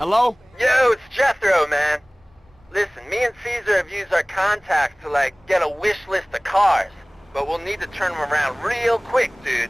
Hello? Yo, it's Jethro, man. Listen, me and Cesar have used our contacts to, like, get a wish list of cars. But we'll need to turn them around real quick, dude.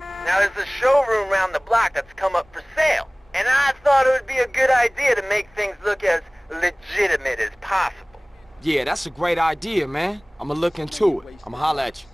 Now, there's a showroom around the block that's come up for sale. And I thought it would be a good idea to make things look as legitimate as possible. Yeah, that's a great idea, man. I'ma look into it. I'ma holla at you.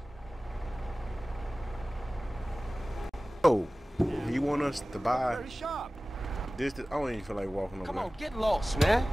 Oh, you want us to buy this. I don't even feel like walking over Come on, get lost, man.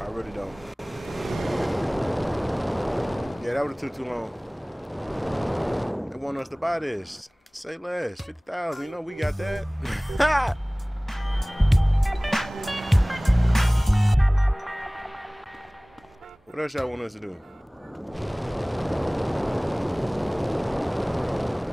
I really don't. Yeah, that would have took too long. They want us to buy this. Say less, fifty thousand. You know we got that. what else y'all want us to do?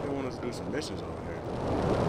They want us to do some missions over here.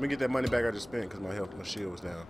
Let me get that money back I just spent because my health, my shield was down.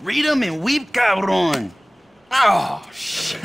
Read them and weep, cabron. Oh, shit.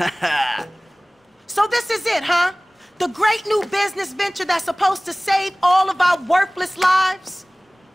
So this is it, huh? The great new business venture that's supposed to save all of our worthless lives?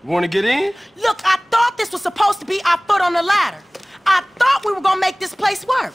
You wanna get in? Look, I thought this was supposed to be our foot on the ladder. I thought we were gonna make this place work.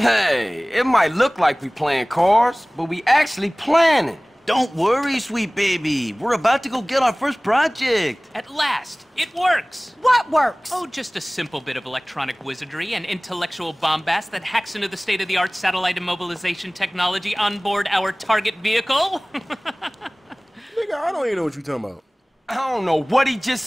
Hey, it might look like we playing cards, but we actually planning. Don't worry, sweet baby. We're about to go get our first project. At last, it works! What works? Oh, just a simple bit of electronic wizardry and intellectual bombast that hacks into the state-of-the-art satellite immobilization technology on board our target vehicle. Nigga, I don't even know what you're talking about. I don't know what he just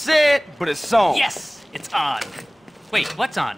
said, but it's on. yes, it's on. Wait, what's on?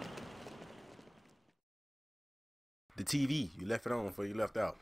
The TV, you left it on before you left out.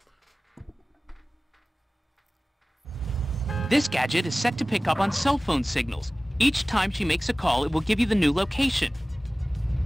This gadget is set to pick up on cell phone signals. Each time she makes a call, it will give you the new location.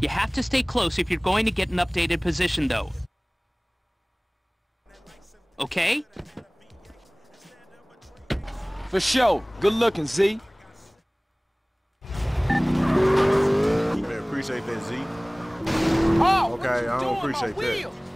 You have to stay close if you're going to get an updated position, though. Okay? For sure. Good looking, Z. Man, appreciate that, Z. Oh, Okay, I don't appreciate that.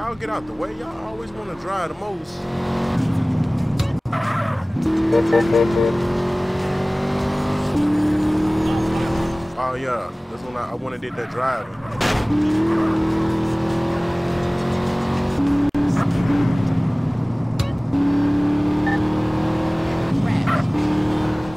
Y'all get out the way? Y'all always want to drive the most. Oh yeah, that's when I, I want to did that driving.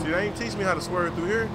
See, they ain't teach me how to swerve through here.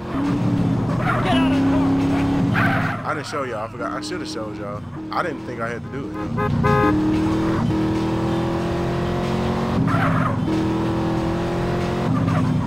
I didn't show y'all. I forgot. I should have showed y'all. I didn't think I had to do it.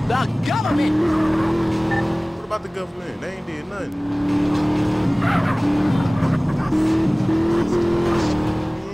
The government! What about the government? They ain't did nothing.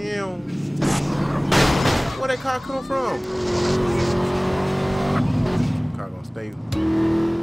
Ew. Where that car come from? Car gonna stay,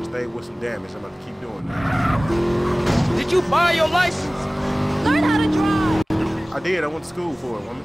stay with some damage. I'm about to keep doing that. Did you buy your license? Learn how to drive! I did. I went to school for it, woman.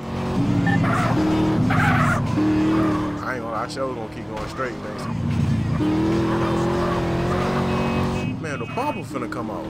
I ain't gonna. I sure gonna keep going straight, basically. Man, the bumper finna come off.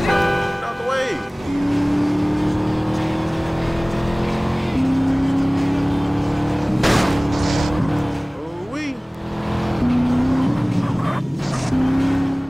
Get out the way. Ooh-wee.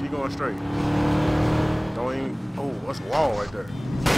Keep going straight. A wall right there.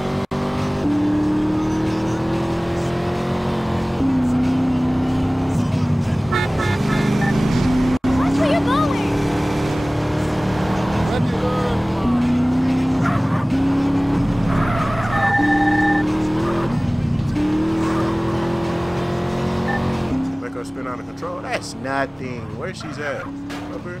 That's nothing. Where she's at? Here.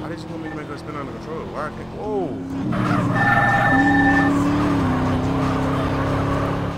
How did you want me to make her spin out of control? Why? Whoa.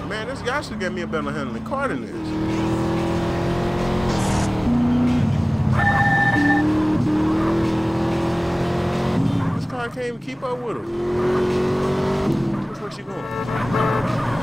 Man, this guy should get me a better handling car than this. This car can't even keep up with her. Which way she going?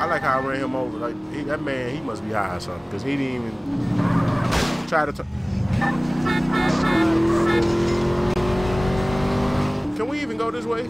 I like how I ran him over. Like he, that man, he must be high or something, cause he didn't even try to. Can we even go this way?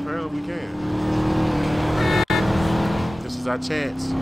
Apparently we can. This is our chance.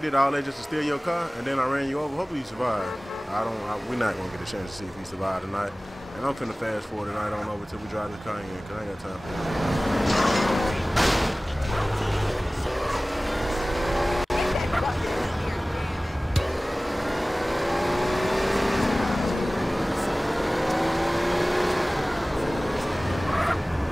We did all that just to steal your car, and then I ran you over. Hopefully you survived. I don't. I, we're not gonna get a chance to see if he survived tonight. And I'm finna fast forward tonight on over till we drive this car in, cause I ain't got time for that.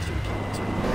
Are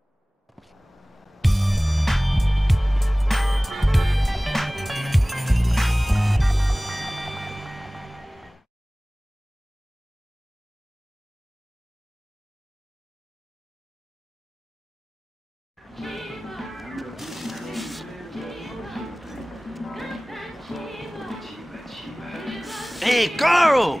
Hey, Carl!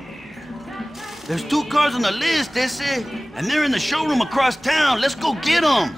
There's two cars on the list, they say, and they're in the showroom across town. Let's go get them.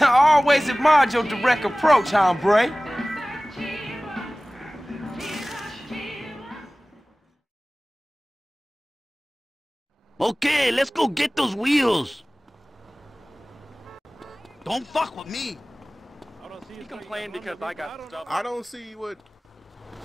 I always admired your direct approach, hombre. Okay, let's go get those wheels. Don't fuck with me. He complained because I got stuff. I don't see what.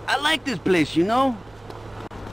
I like this place, you know?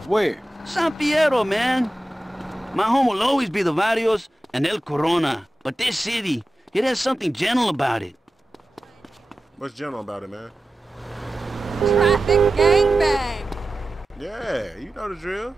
Where? San Fierro, man. My home will always be the Barrios and El Corona. But this city, it has something gentle about it. What's general about it, man? Traffic gangbang. Yeah, you know the drill.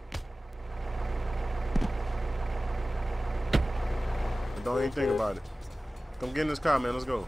Don't even think about it. Come get in this car, man. Let's go.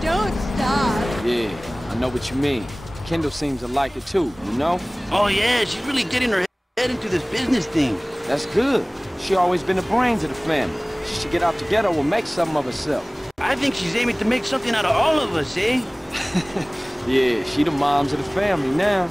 Don't stop. Yeah, I know what you mean. Kendl seems to like it too, you know? Oh yeah, she's really getting her head into this business thing. That's good. She always been the brains of the family. She should get out together and make something of herself. I think she's aiming to make something out of all of us, eh? Yeah, she the moms of the family now.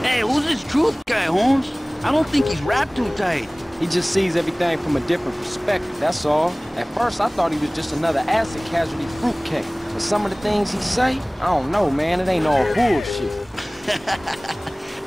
Hey, who's this truth guy, Holmes? I don't think he's wrapped too tight. He just sees everything from a different perspective, that's all. At first, I thought he was just another acid casualty fruitcake. But some of the things he say, I don't know, man. It ain't all bullshit.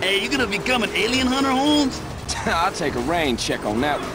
Hey, you gonna become an alien hunter, Holmes? I'll take a rain check on that one.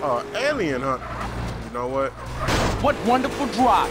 Oh, alien hunter? You know what? What wonderful drive.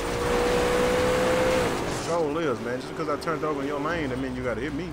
Soul is, man. Just because I turned over in your lane, that mean you gotta hit me.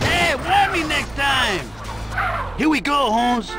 Hey, warn me next time! Here we go, Holmes.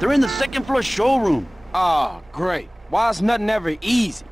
They're in the second floor showroom. Ah, great. Why is nothing ever easy?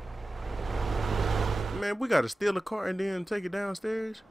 Man, we gotta steal a car and then take it downstairs.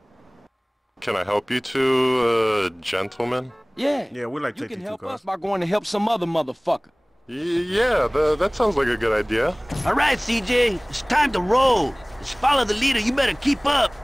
Can I help you two, uh, gentlemen? Yeah. Yeah, we like You take can these two help cars. us by going to help some other motherfucker. yeah, the, that sounds like a good idea. All right, CJ, it's time to roll. Let's follow the leader. You better keep up.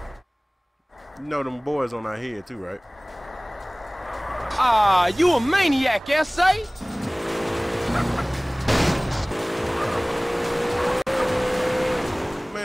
You know them boys on our head too, right? Ah, you a maniac, S.A.?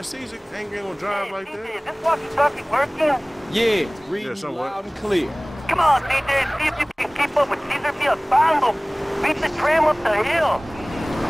Man, Cesar ain't gonna drive like that. Is this walkie-talkie working? Yeah, reading you somewhat. loud and clear. Come on, CJ, see if you can keep up with Cesar Vialpando. Beat the tram up the hill.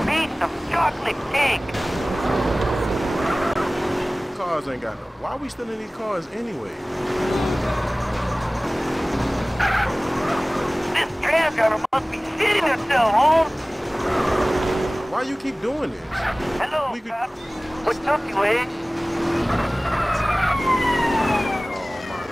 Beat some chocolate cake. Cars ain't got no. Why are we still in these cars anyway? This tram driver must be shitting herself, Holmes. Why you keep doing this? Hello, We could- cop. What up, you, eh?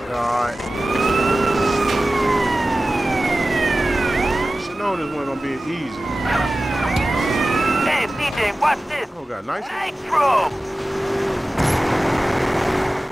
God. Should known this wasn't gonna be easy. Hey, CJ, watch this. Oh, got nice. Nitro!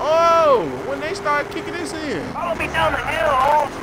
Oh, when they start kicking this in. Follow me down the hill, Holmes.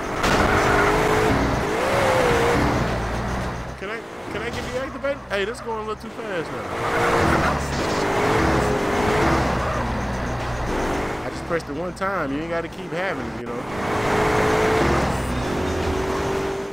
Can I can I get deactivated? Hey, this is going a little too fast now. Just pressed it one time. You ain't got to keep having it, you know.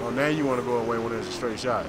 Oh, now you want to go away when it's a straight shot.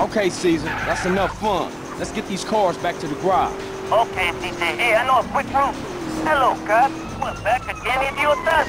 Okay, Cesar, that's enough fun. Let's get these cars back to the garage. Okay, CJ. Hey, I know a quick route. Hello, cop. What, back again, idiotas?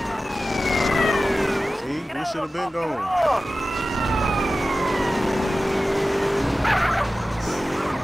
See, we should have been going.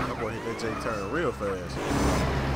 That boy hit that J turn real fast.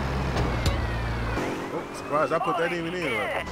Surprised I put that even in. Right.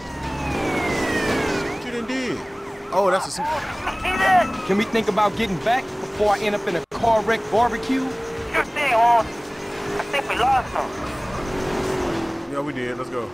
What you done did? Oh, that's a. sm- Can we think about getting back before I end up in a car wreck barbecue? Sure thing, Holmes. I think we lost him. Yeah, we did. Let's go.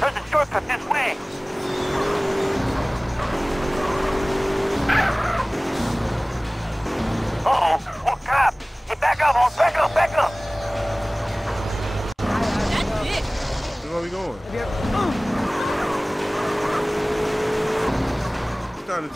There's a shortcut this way.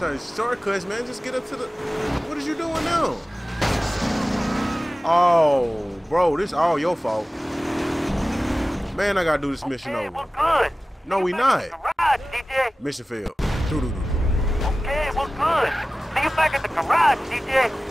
To shortcuts, man? Just get up to the. What is you doing now? Oh, bro, this all your fault. Man, I gotta do this mission Hey, over. we're good. No, we not. back to the Garage, CJ. Mission failed. Doo-doo-doo. Okay, we're good. See you back at the garage, CJ.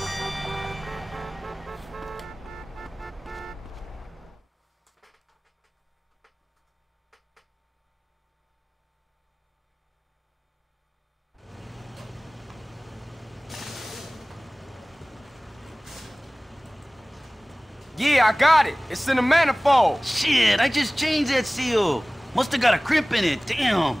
I got it. It's in the manifold. Shit, I just changed that seal. Must have got a crimp in it. Damn.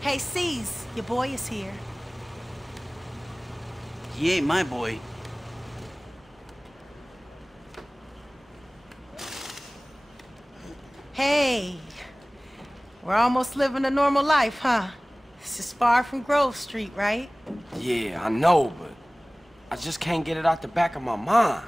Hey, C's, your boy is here. He ain't my boy. Hey, we're almost living a normal life, huh? This is far from Grove Street, right? Yeah, I know, but I just can't get it out the back of my mind.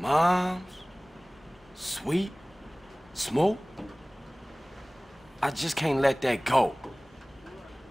Moms, sweet, smoke. I just can't let that go.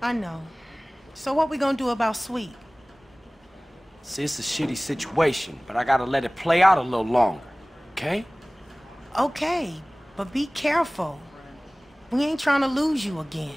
I know. So what we gonna do about Sweet? See, it's a shitty situation, but I gotta let it play out a little longer, okay? Okay, but be careful. We ain't trying to lose you again.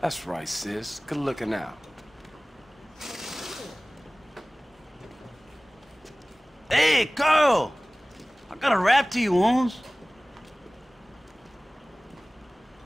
That's right, sis. Good looking out. Hey, Carl! I got a rap to you, Holmes.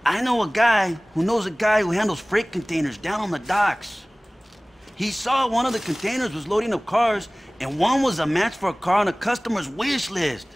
I know a guy who knows a guy who handles freight containers down on the docks. He saw one of the containers was loading up cars, and one was a match for a car on a customer's wish list.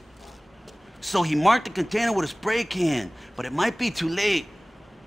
So he marked the container with a spray can, but it might be too late.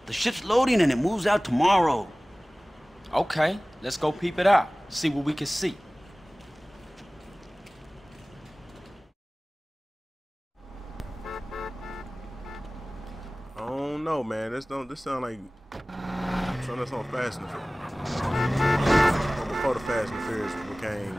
The ship's loading and it moves out tomorrow. Okay, let's go peep it out. See what we can see. Know, man. This don't. This sound like something that's on Fast and Furious. Before the Fast and Furious became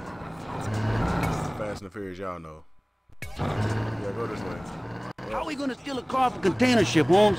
Fast and Furious, y'all know. Yeah, go this way. How are we gonna steal a car for container ship, Holmes?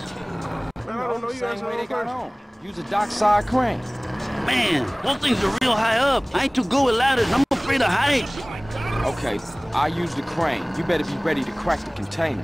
Man, I don't know. You Same asked way they got home. Use a dockside crane. Man, those things are real high up. I ain't too good with ladders. I'm afraid of heights. Okay, I use the crane. You better be ready to crack the container.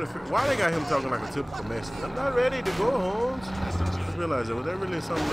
Afraid. Why they got him talking like a typical Mexican? I'm not ready to go, Holmes. I just realized that. Was that really something?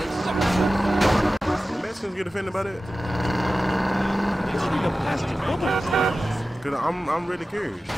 The Mexicans get offended by that? Cause I'm I'm really curious. True,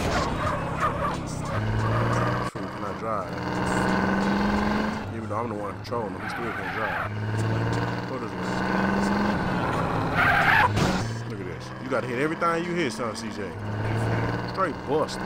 can I drive? Even though I'm the one controlling him, he still can't drive. What is this? Look at this. You gotta hit everything you hit, son, CJ. Straight bust.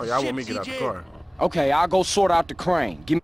Oh, y'all want me to get out the car? Okay, I'll go sort out the crane. Give me...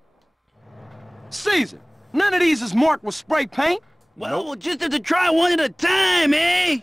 Cesar, none of these is marked with spray paint. Well, we'll just have to try one at a time, eh?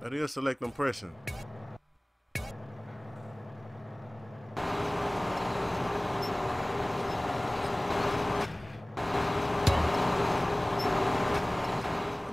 That is select impression.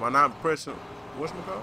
Am I not pressing? What's my call?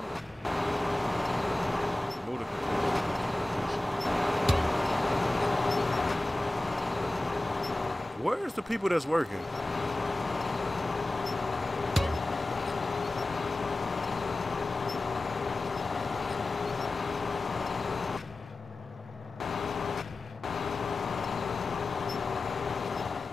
Where's the people that's working?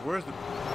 Where's the...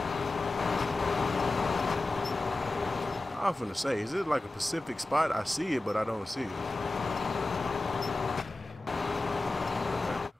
I'm finna say, is it like a Pacific spot? I see it, but I don't see it.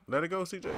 Let it go, CJ.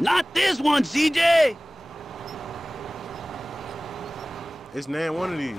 Not this one, CJ! It's nan one of these.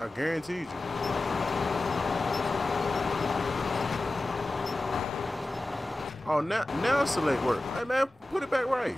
I guarantee you. Oh, now now select work. Hey man, put it back right.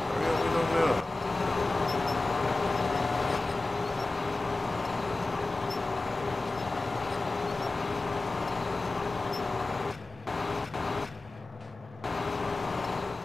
Hurry up, we don't let up.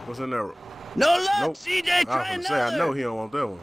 What's in there? No luck, Nope. CJ, I try was gonna say, I know he don't want that one.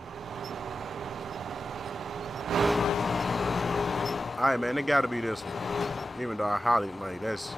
Alright, man, it gotta be this one. Even though I highly, like, that's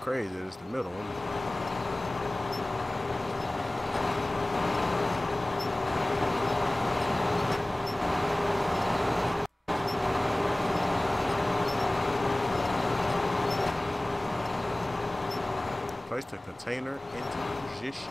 crazy. It's the middle one. Place the container into position.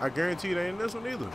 I guarantee it ain't this one either.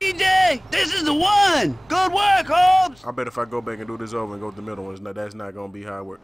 CJ, this is the one. Good work, Holmes. I bet if I go back and do this over and go to the middle one, that's not gonna be how it work.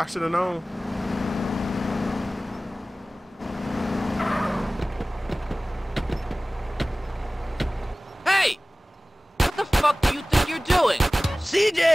I should have known.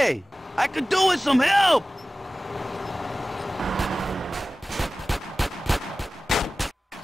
CJ, I could do with some help.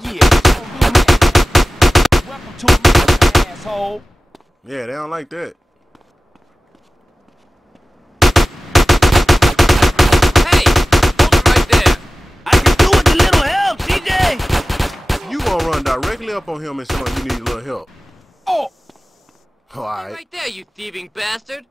Yeah, it's gonna be me. Welcome to America, asshole. Yeah, they don't like that. Hey! Hold it right there! I could do with a little help, CJ. You gonna run directly up on him and say oh, you need a little help. Oh! All right. Right there, you thieving bastard!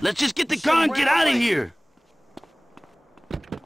Let's just get the car and get out of here.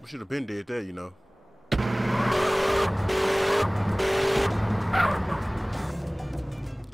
We should have been dead there, you know.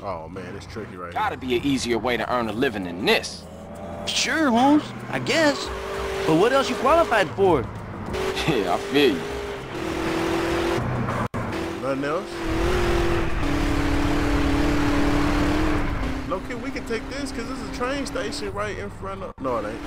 Oh man, it's tricky right Gotta be an easier way to earn a living than this. Sure, Holmes, I guess. But what else you qualified for? Yeah, I feel you. Nothing else? No kid, we can take this because there's a train station right in front of. No, it ain't.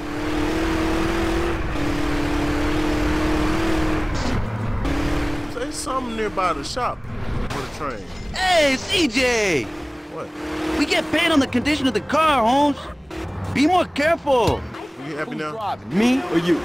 There's something nearby the shop for the train. Hey, CJ! What? We get paid on the condition of the car, Holmes. Be more careful. Are You happy now? driving, me or you?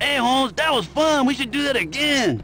Hey, Holmes, that was fun. We should do that again.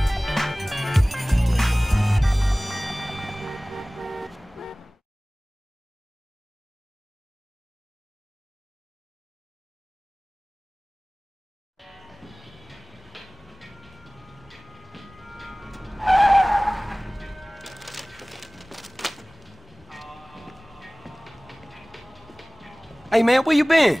Hey, man, where you been?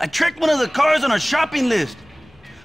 I tracked one of the cars on our shopping list.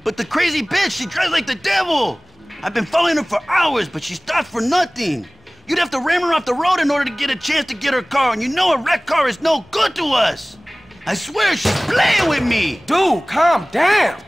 But the crazy bitch, she drives like the devil. I've been following her for hours, but she stopped for nothing. You'd have to ram her off the road in order to get a chance to get her car, and you know a wrecked car is no good to us. I swear she's playing with me. Dude, calm down.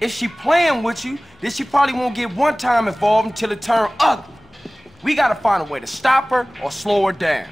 If she playing with you, then she probably won't get one time involved until it turn ugly. We gotta find a way to stop her or slow her down.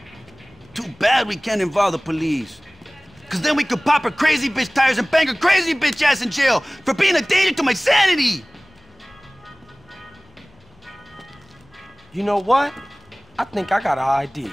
Too bad we can't involve the police. Cause then we could pop her crazy bitch tires and bang her crazy bitch ass in jail for being a danger to my sanity. You know what? I think I got an idea.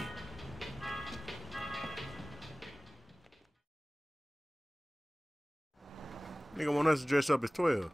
Nigga want us to dress up as 12.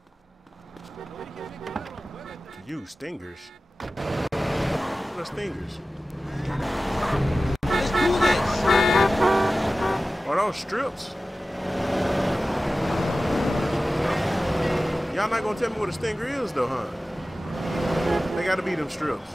You, stingers. What are stingers? Those strips? Y'all not gonna tell me what a stinger is though, huh? They gotta be them strips.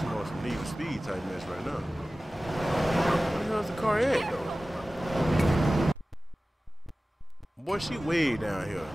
Some more some for speed type mess right now. Where the hell's the car at though? Boy, she way down here.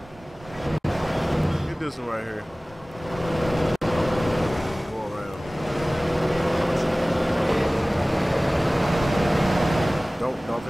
Get this one right here. Go around.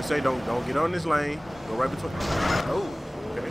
Don't say don't don't get on this lane. Go right between. Oh, okay.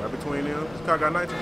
Right between them. This car got nitrous.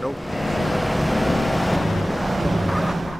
Nope.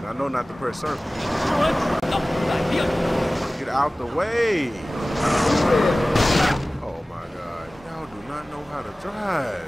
I know not to press circle. Get out the way. Oh my God. Y'all do not know how to drive.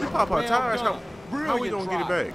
We pop our tires. How, how we gonna get it back?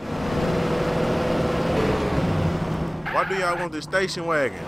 Why do y'all want this station wagon?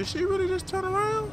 Did she really just turn around?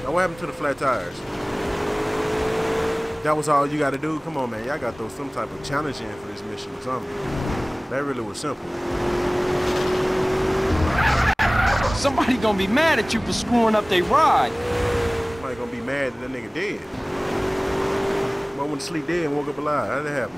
Now what happened to the flat tires? That was all you got to do? Come on, man. Y'all got to throw some type of challenge in for this mission or something. That really was simple. Somebody gonna be mad at you for screwing up their ride. Somebody gonna be mad that that nigga dead. Boy went to sleep dead and woke up alive. How did that happen?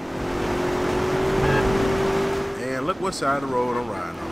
And look what side of the road I'm riding on.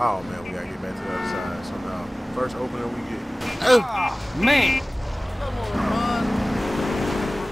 Oh man, we gotta get back to the other side. So now, first opening we get. Ah, man.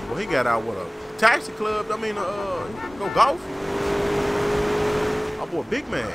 Well, he got out with a taxi club. I mean, uh, go golf. I boy, big man.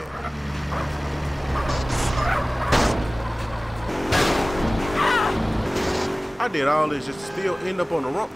I did all this just to still end up on the wrong.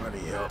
I need help.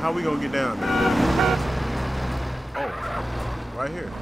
How we gonna get down? Oh, right here.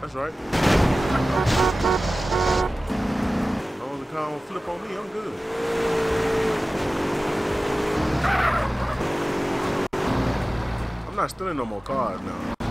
That's right. Don't flip on me, I'm good. I'm not stealing no more cars now.